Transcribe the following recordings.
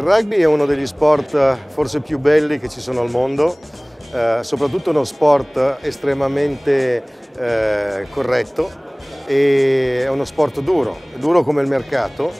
rugby è uno degli sport eh, forse più belli che ci sono al mondo, eh, soprattutto uno sport estremamente eh, corretto e è uno sport duro, duro come il mercato,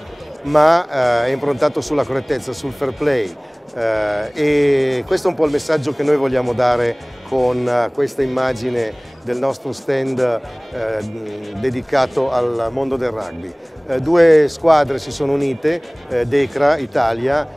ma eh, è improntato sulla correttezza, sul fair play eh, e questo è un po' il messaggio che noi vogliamo dare con eh, questa immagine del nostro stand eh, dedicato al mondo del rugby. Eh, due squadre si sono unite, eh, Decra Italia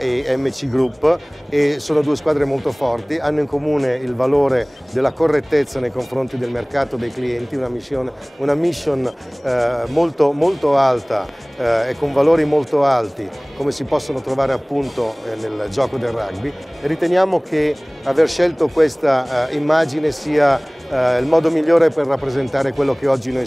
eh, e MC Group e sono due squadre molto forti, hanno in comune il valore della correttezza nei confronti del mercato dei clienti, una mission, una mission eh, molto, molto alta eh, e con valori molto alti come si possono trovare appunto nel gioco del rugby e riteniamo che aver scelto questa immagine sia il modo migliore per rappresentare quello che oggi noi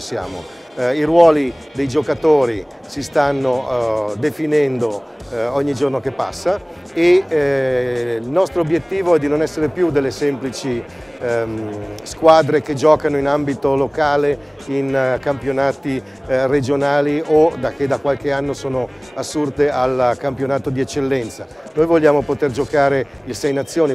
siamo eh, i ruoli dei giocatori si stanno eh, definendo eh, ogni giorno che passa e eh, il nostro obiettivo è di non essere più delle semplici ehm, squadre che giocano in ambito locale in uh, campionati uh, regionali o da, che da qualche anno sono assurte al campionato di eccellenza. Noi vogliamo poter giocare il Sei Nazioni,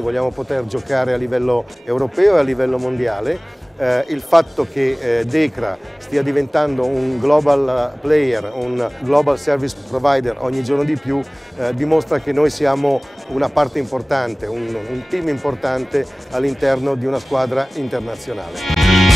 vogliamo poter giocare a livello europeo e a livello mondiale eh, il fatto che eh, Decra stia diventando un global player, un global service provider ogni giorno di più eh, dimostra che noi siamo una parte importante, un, un team importante all'interno di una squadra internazionale.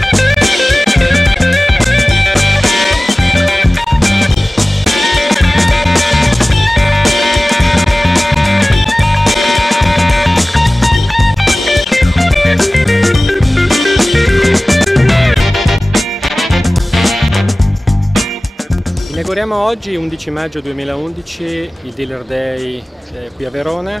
Inauguriamo oggi, 11 maggio 2011, il Dealer Day eh, qui a Verona.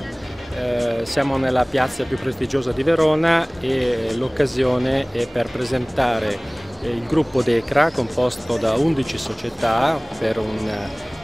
Eh, siamo nella piazza più prestigiosa di Verona e l'occasione è per presentare eh, il gruppo Decra composto da 11 società per un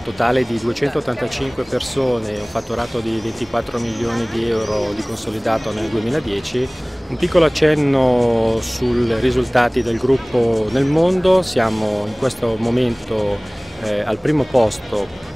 totale di 285 persone un fatturato di 24 milioni di euro di consolidato nel 2010. Un piccolo accenno sui risultati del gruppo nel mondo, siamo in questo momento eh, al primo posto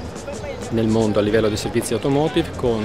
nel mondo a livello di servizi automotive con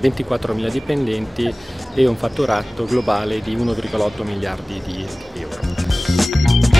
24.000 eh, dipendenti e un fatturato globale di 1,8 miliardi di euro.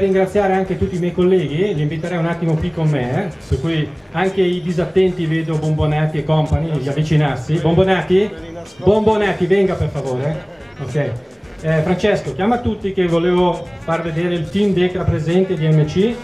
Ringraziare anche tutti i miei colleghi, li inviterei un attimo qui con me, eh, per cui anche i disattenti vedo Bombonati e compagni di avvicinarsi. Bombonati? Bombonati, venga per favore. Ok. Eh, Francesco, chiama tutti che volevo far vedere il team Decra presente di MC.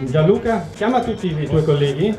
Gianluca, chiama tutti i tuoi colleghi.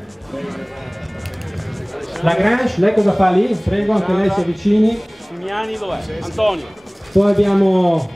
Lagrange, lei cosa fa lì? Prego, anche lei si avvicini. Simiani dov'è? Antonio. Poi abbiamo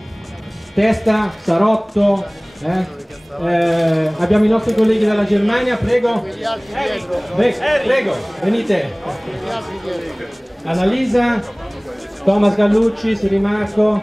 Testa, Sarotto, eh? Eh, abbiamo i nostri colleghi dalla Germania, prego. Pre prego, venite. Annalisa, Thomas Gallucci, Sirimarco.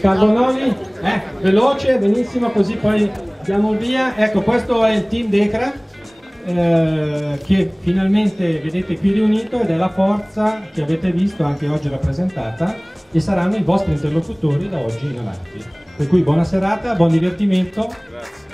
Carbonoli, eh, veloce, benissimo, così poi diamo via. Ecco, questo è il team Decra. eh, che finalmente vedete qui riunito ed è la forza che avete visto anche oggi rappresentata e saranno i vostri interlocutori da oggi in avanti. Per cui buona serata, buon divertimento. Grazie.